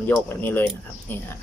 ำโยกแบบนี้เลยนะครับนี่ฮะ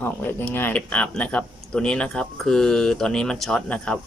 ออกแบบง่ายๆเก็บอัพนะครับ ตัวนี้นะครับคือตอนนี้มันช็อตนะครับ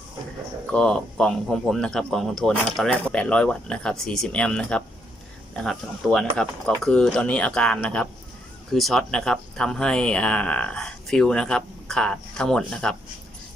ก็กล่องของผมนะครับกล่องคอนโทรลนะครับตอนแรกก็800 วัตต์นะครับ40แอมป์นะครับนะครับสองตัวนะครับ ก็คือตอนนี้อาการนะครับ คือช็อตนะครับทำให้อ่าฟิวนะครับ ขาดทั้งหมดนะครับ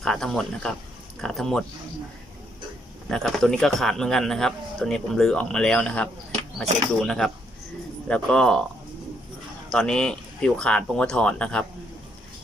ขาดทั้งหมดนะครับ ขาดทั้งหมดนะครับ ตัวนี้ก็ขาดเหมือนกันนะครับ ตัวนี้ผมลือออกมาแล้วนะครับ มาเช็คดูนะครับ แล้วก็ ตอนนี้ฟิวขาดผมก็ถอดนะครับ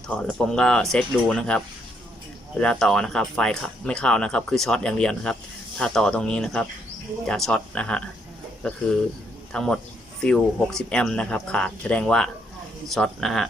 ถอดแล้วผมก็เช็คดูนะครับ เวลาต่อนะครับ ไฟไม่เข้านะครับ คือช็อตอย่างเดียวนะครับ ถ้าต่อตรงนี้นะครับจะช็อตนะฮะก็คือทั้งหมดฟิว60 แอมป์นะครับ ขาดแสดงว่าช็อตนะฮะ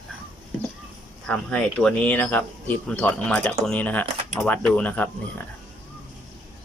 ทำให้ตัวนี้นะครับ ที่ผมถอดออกมาจากตรงนี้นะฮะมาวัดดูนะครับนี่ฮะ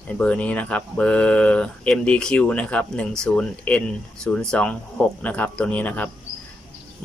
ในเบอร์นี้นะครับเบอร์ MDQ นะครับ 10N026 นะครับตัวนี้นะครับ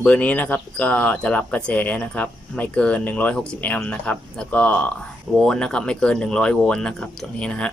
เบอร์นี้นะครับก็จะรับกระแสนะครับ ไม่เกิน 160 แอมป์นะครับ แล้วก็โวลต์นะครับ ไม่เกิน 100 โวลต์นะครับ ตัวนี้นะฮะ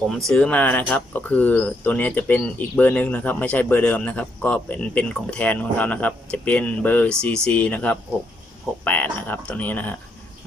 ผมซื้อมานะครับ ก็คือตัวนี้จะเป็นอีกเบอร์หนึ่งนะครับ ไม่ใช่เบอร์เดิมนะครับ ก็เป็นเป็นของแทนของเขานะครับ จะเป็นเบอร์ CC นะครับ6 68 นะครับ ตัวนี้นะฮะ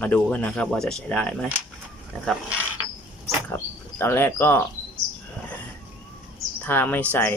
มาดูกันนะครับว่าจะใช้ได้ไหมนะครับครับ ตอนแรกก็ ถ้าไม่ใส่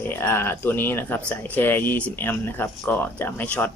ตัวนี้นะครับใส่แค่ 20 แอมป์นะครับ ก็จะไม่ช็อต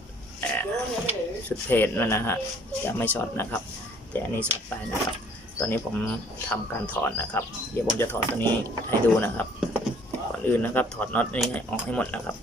ชุดเพจนั่นนะฮะจะไม่ช็อตนะครับ แต่อันนี้ช็อตไปนะครับ ตอนนี้ผมทำการถอดนะครับ เดี๋ยวผมจะถอดตัวนี้ให้ดูนะครับก่อนอื่นนะครับ ถอดน็อตนี้ออกให้หมดนะครับ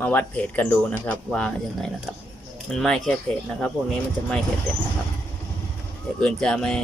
มาวัดเพจกันดูนะครับว่ายังไงนะครับ มันไหม้แค่เพจนะครับ พวกนี้มันจะไหม้แค่เพจนะครับ อย่างอื่นจะไม่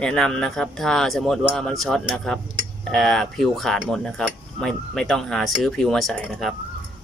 แนะนำนะครับ ถ้าสมมติว่ามันช็อตนะครับเอ่อพิวขาดหมดนะครับไม่ไม่ต้องหาซื้อพิวมาใส่นะครับ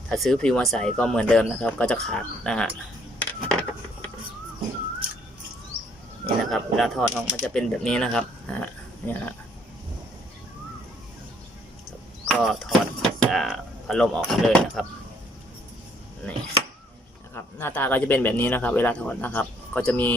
ถ้าซื้อพิวมาใส่ก็เหมือนเดิมนะครับ ก็จะขาดนะฮะนี่นะครับเวลาถอดออกมันจะเป็นแบบนี้นะครับนะฮะเนี่ยฮะก็ถอดอพัดลมออกเลยนะครับนี่นะครับ หน้าตาก็จะเป็นแบบนี้นะครับ เวลาถอดนะครับ ก็จะมี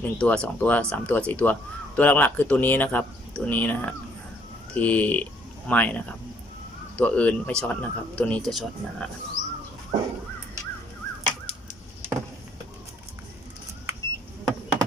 หนึ่งตัวสองตัวสามตัวสี่ตัว ตัวหลักๆคือตัวนี้นะครับ ตัวนี้นะฮะที่ไหม้นะครับ ตัวอื่นไม่ช็อตนะครับ ตัวนี้จะช็อตนะฮะ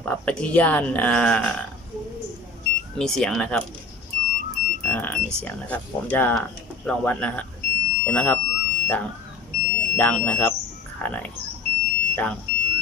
ปรับไปที่ย่านอ่ามีเสียงนะครับอ่ามีเสียงนะครับ ผมจะลองวัดนะฮะเห็นไหมครับ ดังดังนะครับขาไหนดัง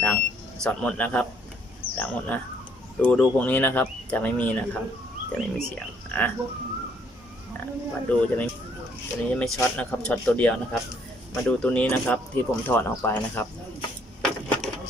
ดังสอดหมดนะครับ ดังหมดนะ ดูดูพวกนี้นะครับ จะไม่มีนะครับ จะไม่มีเสียงอะมาดูจะไม่ตัวนี้จะไม่ช็อตนะครับช็อตตัวเดียวนะครับ มาดูตัวนี้นะครับที่ผมถอดออกไปนะครับ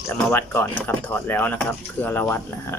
จะมาวัดก่อนนะครับถอดแล้วนะครับเครื่องละวัดนะฮะ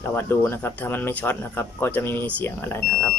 เราวัดดูนะครับ ถ้ามันไม่ช็อตนะครับ ก็จะไม่มีเสียงอะไรนะครับ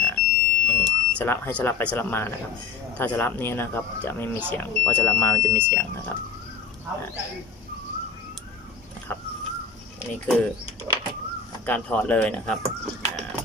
อะนี่สลับให้สลับไปสลับมานะครับ ถ้าสลับนี้นะครับ จะไม่มีเสียงพอสลับมามันจะมีเสียงนะครับ ครับนนี้คือการถอดเลยนะครับ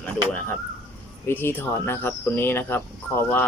มาดูนะครับ วิธีถอดนะครับตัวนี้นะครับเพราะว่า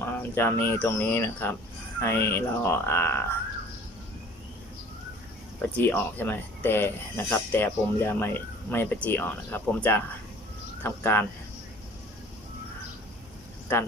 มันจะมีตรงนี้นะครับ ให้เราอ่าประจีออกใช่ไหมแต่นะครับ แต่ผมจะไม่ไม่ประจีออกนะครับ ผมจะทำการการ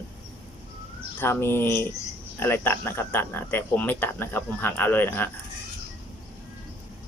ถ้ามี อะไรตัดนะครับ ตัดนะแต่ผมไม่ตัดนะครับ ผมหักเอาเลยนะฮะ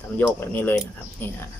ทำโยกแบบนี้เลยนะครับ นี่ฮะ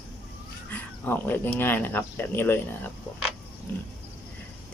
ออกแบบง่าย ๆนะครับ แบบนี้เลยนะครับผม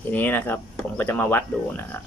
ทีนี้นะครับ ผมก็จะมาวัดดูนะฮะ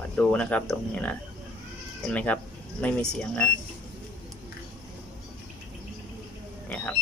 วัดดูนะครับตรงนี้นะ เห็นไหมครับ ไม่มีเสียงนะเนี่ยครับ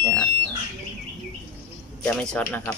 เนี่ยจะไม่ช็อตนะครับ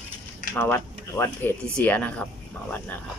มาวัดวัดเพจที่เสียนะครับ มาวัดนะครับ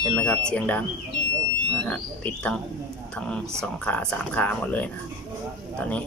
เห็นไหมครับเสียงดังนะฮะติดทั้งทั้งสองขาสามขาหมดเลยนะตอนนี้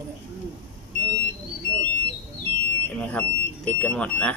เห็นไหมครับ ติดกันหมดนะ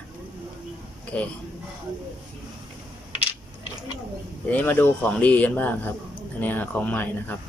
โอเคทีนี้มาดูของดีกันบ้างครับอันนี้ของใหม่นะครับ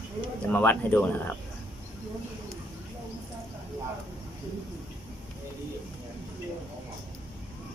จะมาวัดให้ดูนะครับ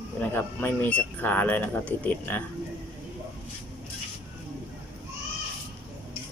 เห็นไหมครับ ไม่มีสักขาเลยนะครับที่ติดนะ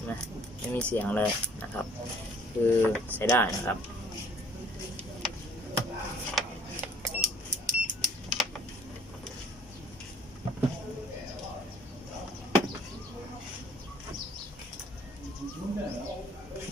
เห็ นไมไม่มีเสียงเลยนะครับ คือใช้ได้นะครับ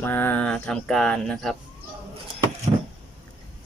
มาทำการนะครับ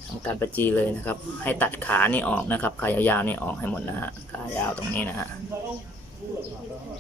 ทำการประจีเลยนะครับ ให้ตัดขานี่ออกนะครับขายาวๆนี่ออกให้หมดนะฮะขายาวตรงนี้นะฮะ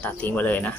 ตัดทิ้งไปเลยนะ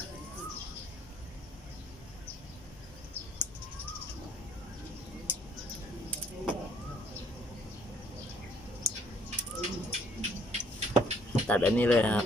ตัดแบบนี้เลยนะครับ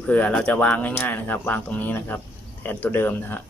เผื่อเราจะวางง่าย ๆนะครับ วางตรงนี้นะครับ แทนตัวเดิมนะฮะ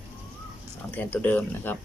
วองแทนตัวเดิมนะครับ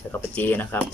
แล้วก็ปจีนะครับ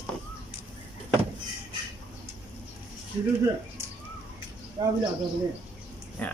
เนี่ย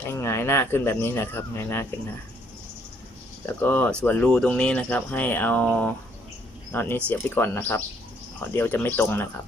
ให้หงายหน้าขึ้นแบบนี้นะครับหงายหน้าขึ้นนะ แล้วก็ส่วนรูตรงนี้นะครับ ให้เอาน็อตนี้เสียบไปก่อนนะครับเพราะเดี๋ยวจะไม่ตรงนะครับ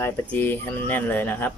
ลายประจีให้มันแน่นเลยนะครับ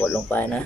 กดลงไปนะ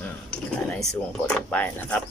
อืมขาไหนสูงกดลงไปนะครับ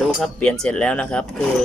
ดูครับเปลี่ยนเสร็จแล้วนะครับ คือ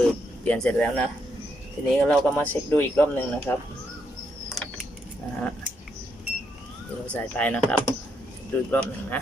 เปลี่ยนเสร็จแล้วนะ ทีนี้เราก็มาเช็คดูอีกรอบหนึ่งนะครับนะฮะเดี๋ยวเราใส่ไปนะครับ ดูอีกรอบหนึ่งนะ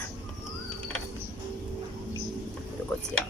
เดี๋ยวกดเสียง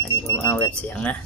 อันนี้ผมเอาแบบเสียงนะ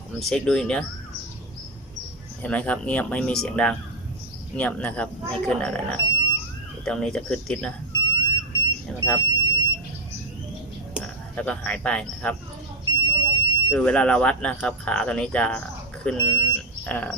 ผมเช็คดูอีกเนี้ยเห็นไหมครับเงียบไม่มีเสียงดัง เงียบนะครับไม่ขึ้นอะไรนะตรงนี้จะขึ้นติดนะเห็นไหมครับแล้วก็หายไปนะครับ คือเวลาเราวัดนะครับ ขาตัวนี้จะขึ้น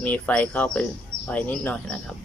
มีไฟเข้าไปไฟนิดหน่อยนะครับ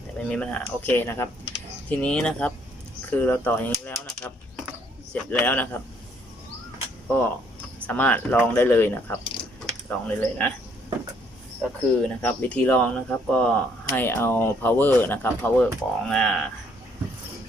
แต่ไม่มีปัญหาโอเคนะครับ ทีนี้นะครับคือเราต่ออย่างนี้แล้วนะครับ เสร็จแล้วนะครับ ก็สามารถลองได้เลยนะครับ ลองได้เลยนะ ก็คือนะครับวิธีลองนะครับก็ให้เอา power นะครับ power ของอ่า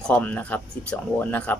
คอมนะครับ12โวลต์นะครับ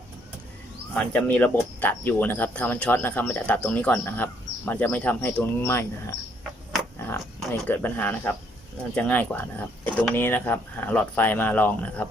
มันจะมีระบบตัดอยู่นะครับถ้ามันช็อตนะครับ มันจะตัดตรงนี้ก่อนนะครับ มันจะไม่ทำให้ตรงนี้ไหม้นะฮะนะครับไม่เกิดปัญหานะครับมันจะง่ายกว่านะครับไอ้ตรงนี้นะครับ หาหลอดไฟมาลองนะครับ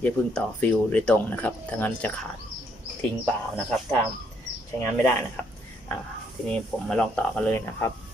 อย่าเพึ่งต่อฟิวโดยตรงนะครับถ้างั้นจะขาดทิ้งเปล่านะครับถ้าใช้งานไม่ได้นะครับทีนี้ผมมาลองต่อกันเลยนะครับ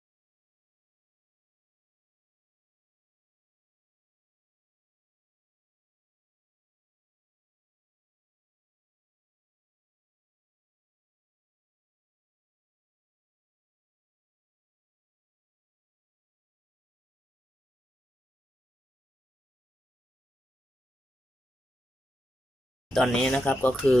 ตอนนี้นะครับก็คือ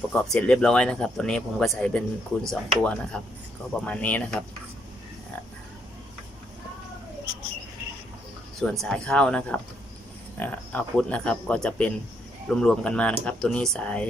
ประกอบเสร็จเรียบร้อยนะครับ ตัวนี้ผมก็ใส่เป็นคูณสองตัวนะครับ ก็ประมาณนี้นะครับ ส่วนสายเข้านะครับเอาพุทนะครับก็จะเป็นรวมๆกันมานะครับ ตัวนี้สาย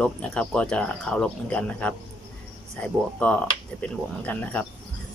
ลบนะครับ ก็จะเข้าลบเหมือนกันนะครับ สายบวกก็จะเป็นบวกเหมือนกันนะครับ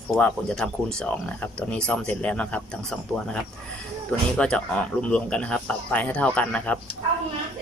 โฟราะว่าผมจะทำคูณ 2 นะครับ ตัวนี้ซ่อมเสร็จแล้วนะครับ ทั้งสองตัวนะครับ ตัวนี้ก็จะออกรวมๆกันนะครับ ปรับไฟให้เท่ากันนะครับ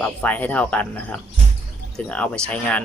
ปรับไฟให้เท่ากันนะครับ ถึงเอาไปใช้งาน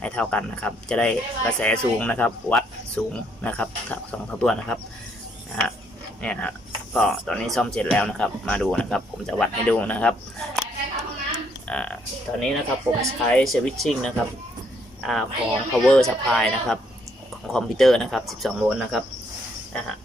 ให้เท่ากันนะครับ จะได้กระแสสูงนะครับ วัดสูงนะครับสองทั้งตัวนะครับนะฮะเนี่ยฮะก็ตอนนี้ซ่อมเสร็จแล้วนะครับ มาดูนะครับ ผมจะวัดให้ดูนะครับอ่าตอนนี้นะครับผมใช้สวิตชิ่งนะครับอ่าของ power supply นะครับ ของคอมพิวเตอร์นะครับ 12 โวลต์นะครับนะฮะ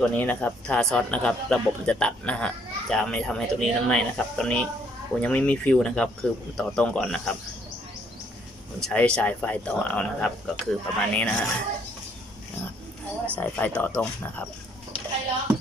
ตัวนี้นะครับถ้าช็อตนะครับ ระบบมันจะตัดนะฮะจะไม่ทำให้ตัวนี้ทั้งในนะครับตัวนี้ผมยังไม่มีฟิวนะครับ คือผมต่อตรงก่อนนะครับ ผมใช้สายไฟต่อเอานะครับ ก็คือประมาณนี้นะฮะนะครับสายไฟต่อตรงนะครับ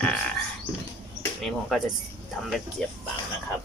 อ่าอันนี้ผมก็จะทำเป็นเสียบบังนะครับ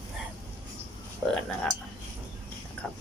เปิดนะครับนะครับ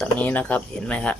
ตอนนี้นะครับเห็นไหมครับ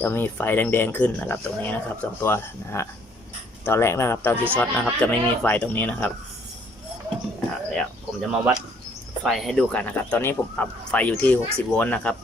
จะมีไฟแดงๆขึ้นนะครับ ตรงนี้นะครับสองตัวนะฮะ ตอนแรกนะครับตอนที่ช็อตนะครับ จะไม่มีไฟตรงนี้นะครับอ่าเดี๋ยวผมจะมาวัดไฟให้ดูกันนะครับ ตอนนี้ผมปรับไฟอยู่ที่ 60 โวลต์นะครับ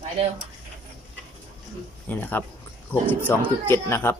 ไปเร็วนี่นะครับ 62.7 นะครับ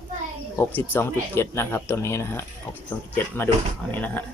62.7 นะครับ ตัวนี้นะฮะ 62.7 มาดูอันนี้นะฮะ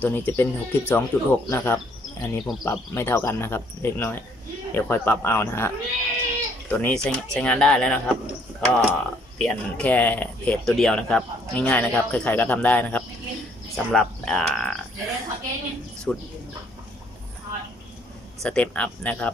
ตัวนี้จะเป็น 62.6 นะครับ อันนี้ผมปรับไม่เท่ากันนะครับ เล็กน้อย เดี๋ยวค่อยปรับเอานะฮะตัวนี้ใช้ใช้งานได้แล้วนะครับ ก็เปลี่ยนแค่เพจตัวเดียวนะครับ ง่ายๆนะครับ ใครๆก็ทำได้นะครับสำหรับอ่าชุดถอดสเต็ปอัพนะครับ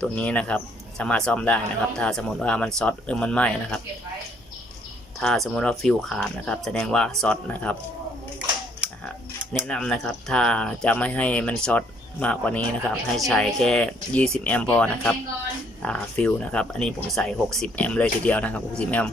ตัวนี้นะครับสามารถซ่อมได้นะครับ ถ้าสมมติว่ามันช็อตหรือมันไหม้นะครับ ถ้าสมมติว่าฟิวขาดนะครับ แสดงว่าช็อตนะครับ นะฮะแนะนำนะครับถ้าจะไม่ให้มันช็อตมากกว่านี้นะครับ ให้ใช้แค่ 20 แอมป์พอนะครับอ่าฟิลนะครับ อันนี้ผมใส่ 60 แอมป์เลยทีเดียวนะครับ 60 แอมป์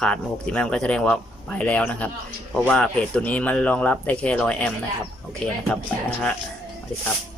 ขาดมา 60 แอมป์ก็แสดงว่าไปแล้วนะครับ เพราะว่าเพจตัวนี้มันรองรับได้แค่ 100 แอมป์นะครับ โอเคนะครับไปนะฮะสวัสดีครับ